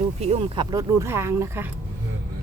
ดูพี่อุ้มขับรถดูทางนะคะ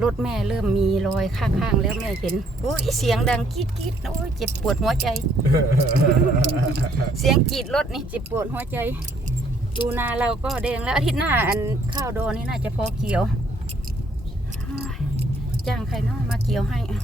รถแม่เริ่มมีรอยข้างๆแล้วแม่เห็น โอ้ยเสียงดังกรีดกรีดโอ้ยเจ็บปวดหัวใจ เสียงกรีดรถนี่เจ็บปวดหัวใจ ดูนาเราก็แดงแล้วอาทิตย์หน้าอันข้าวดอนี่น่าจะพอเกี่ยวเฮ้ยจ้างใครเนาะมาเกี่ยวให้อะ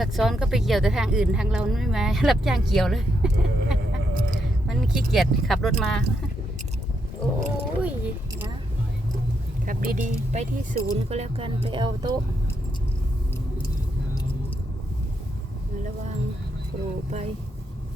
ดักซ้อนก็ไปเกี่ยวแต่ทางอื่นทางเราไม่มารับจ้างเกี่ยวเลยมัน ขี้เกียจขับรถมา โอ้ยนะขับดีๆ ไปที่ศูนย์ก็แล้วกันไปเอาโต๊ะระวังโผล่ไป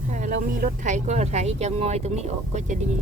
ถ้าเรามีรถไถก็ไถจะงอยตรงนี้ออกก็จะดี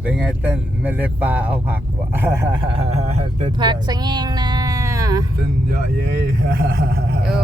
เป็นไงเต้นไม่ได้ปลาเอาผักวะเต้นผักสะแงงนะเต้นเยอะเย้ยโอ้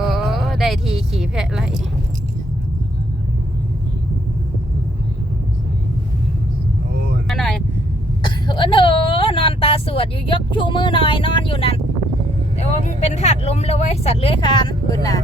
ได้ทีขี่แพะไล่ โอ้ย มาหน่อย โอ้โหนอนตาสวดอยู่ยกชูมือหน่อยนอนอยู่นั่นแต่ว่ามึงเป็นถัดลมแล้วเว้ยสัตว์เลื้อยคลานอื่นน่ะ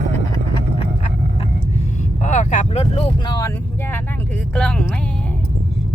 พ่อขับรถลูกนอนย่านั่งถือกล้องแม่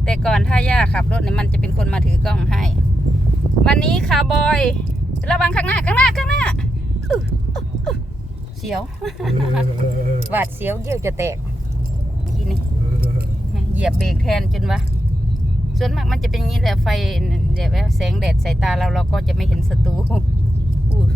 แต่ก่อนถ้าย่าขับรถเนี่ยมันจะเป็นคนมาถือกล้องให้ วันนี้คาวบอย ระวังข้างหน้าข้างหน้าข้างหน้าอื้ออื้ออื้อเสียวหวาดเสียวเยี่ยวจะแตกทีนี้เหยียบเบรกแทนจนวะ ส่วนมากมันจะเป็นอย่างนี้แหละไฟเดี๋ยวแสงแดดใส่ตาเราเราก็จะไม่เห็นศัตรูผู้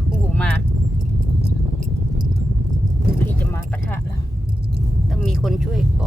ผู้มาที่จะมาปะทะแล้วต้องมีคนช่วยเก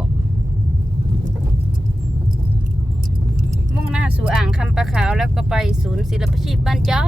มุ่งหน้าสู่อ่างคำปะขาวแล้วก็ไปศูนย์ศิลปชีพบ้านจา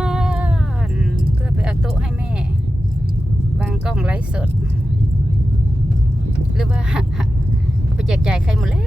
นเพื่อไปเอาโต๊ะให้แม่วางกล้องไลฟ์สด หรือว่าไปแจกจ่ายใครหมดแล้ว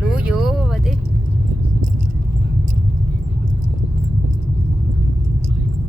ระวังไว้ที่รู้อยู่ว่าดิ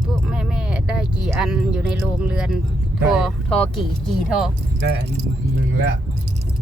พวกแม่แม่ๆได้กี่อันอยู่ในโรงเรือน ทอ ทอกี่กี่ทอ ได้อันหนึ่งแล้ว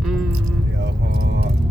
อืม เดี๋ยวพอ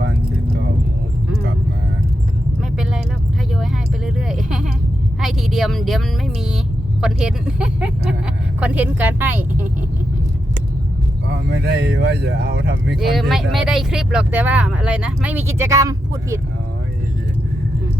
บ้านเสร็จก็มุกกลับมาไม่เป็นไรแล้วทยอยให้ไปเรื่อยๆ ให้ทีเดียวมันเดี๋ยวมันไม่มีคอนเทนต์ คอนเทนต์การให้ ก็ไม่ได้ว่าจะเอาทำเป็นคเออนเทนต์อไม่นะไม่ได้คลิปหรอกแต่ว่าอะไรนะ ไม่มีกิจกรรมพูดผิด อ๋อ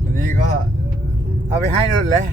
อันนี้ก็เอาไปให้นู่นแหละ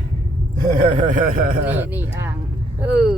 นี่นี่อ่างเออ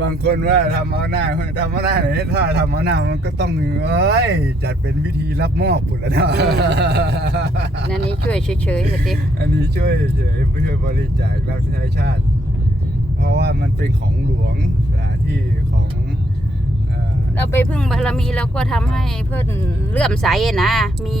บางคนว่าทำเอาหน้าคนทำเอาหน้าไหนถ้าทำเอาหน้ามันก็ต้องเอ้ยจัดเป็นวิธีรับมอบผุดแล้วนะนั่นนี่ช่วยเฉยๆเถอะดิอันนี้ช่วยเฉยเพื่อบริจาครับใช้ชาติ เพราะว่ามันเป็นของหลวงสถานที่ของ เอ่อเราไปพึ่งบารมีแล้วก็ทำให้เพื่อนเลื่อมใสนะมี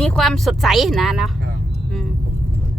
มีความสดใสนะเนาะครับอืม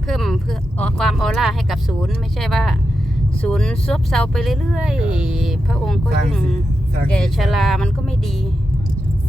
เพิ่มเพื่อออกความออร่าให้กับศูนย์ ไม่ใช่ว่า ศูนย์ซบเซาไปเรื่อยๆ พระองค์ก็สร้างยิ่งสีสร้างแก่สีชรามันก็ไม่ดี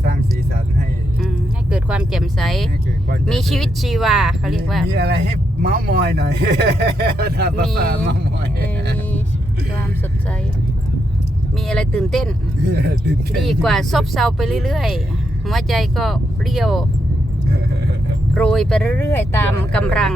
สร้างสีสันให้อืมให้เกิดความแจ่มใสให้เกิดความมีชีวิตชีวาเขาเรียกว่า มีอะไรให้เมาส์มอยหน่อยทำภามีษาเมาส์มอยเออมีความสดใส มีอะไรตื่นเต้นมีอะไรตื่นเต้น ดีกว่าซบเซาไปเรื่อยๆ หัวใจก็เปรี้ยว โรยไปเรื่อยๆ ตามกำลัง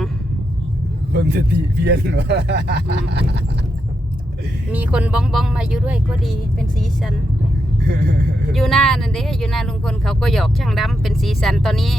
คนสติเพี้ยนวะอืมมีคนบ้องบ้องๆมาอยู่ด้วยก็ดีเป็นสีสัน อยู่หน้านั่นเด้อยู่หน้าลุงพลเขาก็หยอกช่างดำเป็นสีสันตอนนี้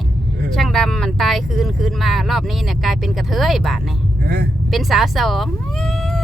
ช่างดำมันตายคืนคืนมารอบนี้เนี่ยกลายเป็นกระเทยบาทเนี่ยเอ๊ะเป็นสาวสองเอ้ย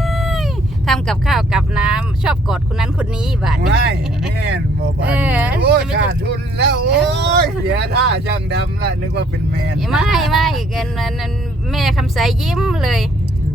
ทำกับข้าวกับน้ำชอบกอดคนนั้นคนนี้บาทนี่ไม่แม่นบอกว่าเออโอ้ยขาดทุนแล้วโอ้ยเสียท่าช่างดำละนึกว่าเป็นแมนไม่ไม่กันนั้นแม่คำใสยิ้มเลย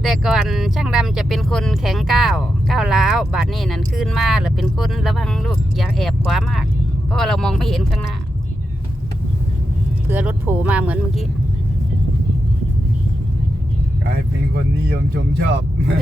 แต่ก่อนช่างดำจะเป็นคนแข็งก้าวก้าวล้าวบาดนี้นั่นขึ้นมาหรือเป็นคนระวังลูกอย่าแอบขวามาก เพราะว่าเรามองไม่เห็นข้างหน้าเผื่อรถโผล่มาเหมือนเมื่อกี้กลายเป็นคนนิยมชมชอบเออนั่น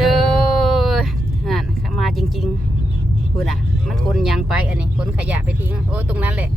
มาจริงๆคุณอะ มันคนยางไปอันนี้ขนขยะไปทิ้ง โอ้ตรงนั้นแหละ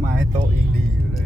ไม้โต๊ะอีกดีอยู่เลย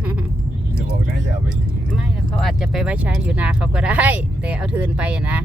อย่าบอกนะจะเอาไปทิ้งไม่แล้วเขาอาจจะไปไว้ใช้อยู่นาเขาก็ได้ แต่เอาเทินไปอะนะ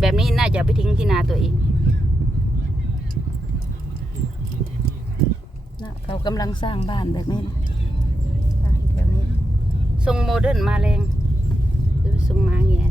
แบบนี้น่าจะเอาไปทิ้งที่นาตัวเองนะเขากำลังสร้างบ้านแบบนี้นะบ้านแถวนี้ทรงโมเดิร์นมาแรงคือทรงมาเงี้ย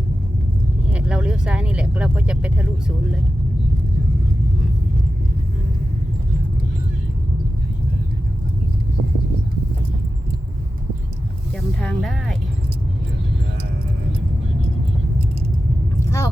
นี่เราเลี้ยวซ้ายนี่แหละ เราก็จะไปทะลุศูนย์เลย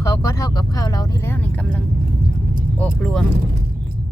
เขาก็เท่ากับข้าวเรานี่แล้วนี่กำลังออกรวง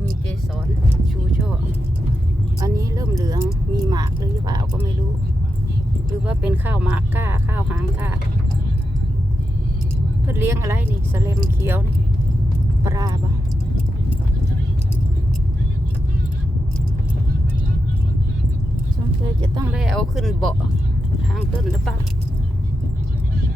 มีเกสรชูช่ออันนี้เริ่มเหลืองมีหมากหรือเปล่าก็ไม่รู้ หรือว่าเป็นข้าวหมากก้า ข้าวหางก้าเพื่อเลี้ยงอะไรนี่สเลมเขียวนี่ปลาบ่สงสัยจะต้องได้เอาขึ้นเบาะทางต้นหรือเปล่า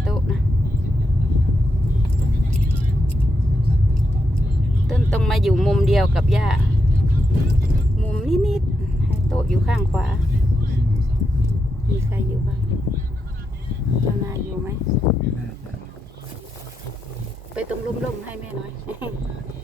โต๊ะนะ ต้นต้องมาอยู่มุมเดียวกับย่า มุมนิดๆให้โต๊ะอยู่ข้างขวา มีใครอยู่บ้างเจ้านายอยู่ไหม ไปตรงร่มๆให้แม่หน่อย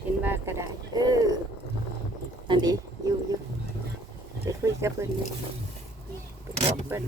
เห็นว่ากระดาษเอออันนี้อยู่อยู่ไปคุยกับเพิ่นอยู่ไปบอกเพิ่น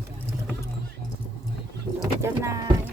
ดอกเจ้านาย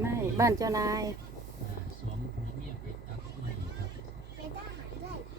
ไม่บ้านเจ้านาย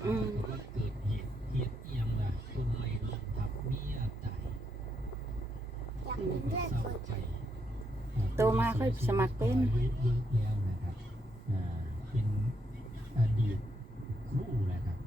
อืมอยากเป็นเพื่อนคนโตมาค่อยสมัครเป็นแล้วนะครับอ่าเป็นอดีตครูนะครับ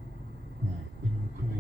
อ่าเป็นครู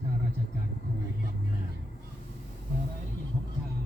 ข้าราชการครูบำนาญแต่รายละเอียดของข่าว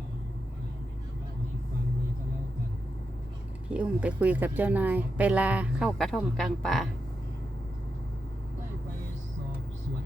เล่าให้ฟังเลยก็แล้วกัน พี่อุ้มไปคุยกับเจ้านาย ไปลาเข้ากระท่อมกลางป่าได้ไปสอบสวน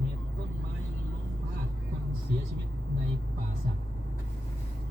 เหตุต้นไม้ล้มพาดคนเสียชีวิตในป่าสัก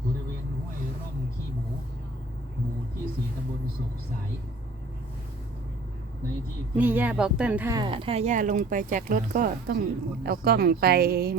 บริเวณห้วยร่องขี้หมู หมู่ที่สี่ตำบลสุขสายในที่นี่ย่าบอกเต้นถ้า ถ้าย่าลงไปจากรถก็ต้องเอากล้องไป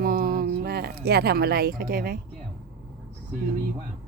มองว่าย่าทำอะไรเข้าใจไหมแก้วซีรีว่างอ่า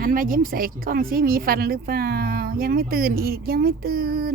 หันมายิ้มใส่กล้องสิมีฟันหรือเปล่า ยังไม่ตื่นอีกยังไม่ตื่น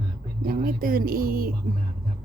อ่าเป็นยังไม่ตื่นอีกบำนาญครับ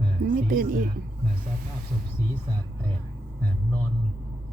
อ่ายังไม่ตื่นอีกอ่าสภาพศพศีรษะแตกอ่านอน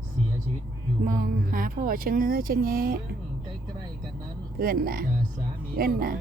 เสียชีวิตอยู่มองบนเรือหาพ่อชะเง้อชะแงะซึ่งใกล้ๆกันนั้นเพื่อนนะอ่าสามีเอิ้นน่ะ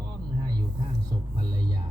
ร้องไห้อยู่ข้างศพภรรยา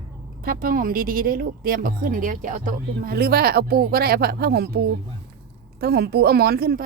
พับผ้าห่มดีๆได้ลูกเตรียมเอาขึ้นเดี๋ยวจะเอาโต๊ะขึ้นมา หรือว่าเอาปูก็ได้เอาผ้าผ้าห่มปูผ้าห่มปูเอาหมอนขึ้นไป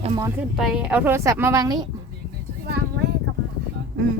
เอาหมอนขึ้นไป เอาโทรศัพท์มาวางนี้ วางไว้กับหมออืม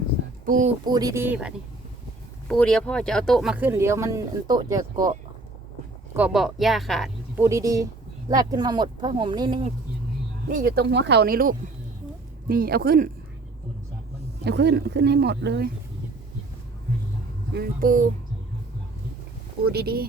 ปูปูดีๆแบบนี้ ปูเดี๋ยวพ่อจะเอาโต๊ะมาขึ้นเดี๋ยวมันโต๊ะจะเกาะเกาะเบาะหญ้าขาด ปูดีๆลากขึ้นมาหมดผ้าห่มนี่นี่นี่อยู่ตรงหัวเข่านี่ลูก นี่เอาขึ้น เอาขึ้นขึ้นให้หมดเลยอืมปู ปูดี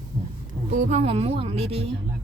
ๆ ปูผ้าห่มม่วงดีจ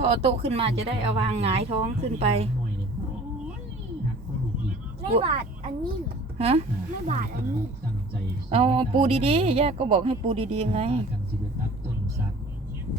ะรักลูกรักหลานๆพ่อเอาโต๊ะขึ้นมาจะได้เอาวางหงายท้องขึ้นไปหน่อยเนี่ยโอ้ยหักพ่อลูกอีกไม่บาดอันนี้เหรอฮะ ไม่บาดอันนี้ตั้งใจเอาปูดีๆย่าก็บอกให้ปูดีๆไงกันสิไปตัดต้นสัก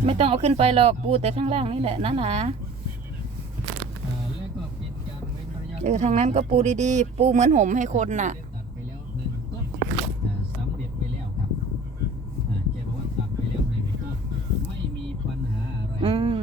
ไม่ต้องเอาขึ้นไปหรอกปูแต่ข้างล่างนี่แหละนะนะเอ่อแล้วก็เป็นการเว้นระยะเออทางนั้นก็ปูดีๆ ปูเหมือนห่มให้คนน่ะ ได้ตัดไปแล้วหนึ่งต้นอ่าสำเร็จไปแล้วครับอ่าแกบอกว่าตัดไปแล้วหนึ่งต้นไม่มีปัญหาอะไร อืม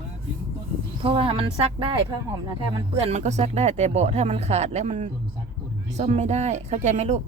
มาถึงต้นที่ เพราะว่า มันซักได้ผ้าห่มนะถ้ามันเปื้อนมันก็ซักได้ แต่เบาะถ้ามันขาดแล้วมันต้นสักต้นที่ซ่อมไม่ได้ เข้าใจไหมลูก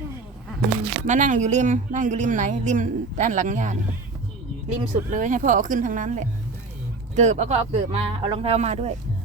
ได้อะอืมมานั่งอยู่ริม นั่งอยู่ริมไหน ริมด้านหลังย่านี่ที่ยืนริมสุดเลยให้พ่อเอาขึ้นทางนั้นแหละอ่าได้เกิบเอาก็เอาเกิบมาเอารองเท้ามาด้วยอ่า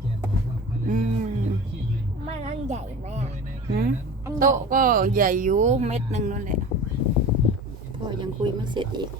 แกบอกว่าภรรอืยามเปลี่ยนที่ยืนมันอันใหญ่ไหมโดอะยในขหืณะมนั้นอันใหญ่โต๊ะก็ใหญ่อยู่เม็ดหนึ่งนั่นแหละพ่อยังคุยไม่เสร็จอีก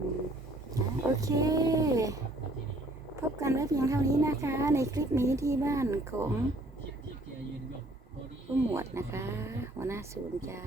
อืม โอเค พบกันไว้เพียงเท่านี้นะคะ ในคลิปนี้ที่บ้านของผู้หมวดนะคะ หัวหน้าศูนย์จ้า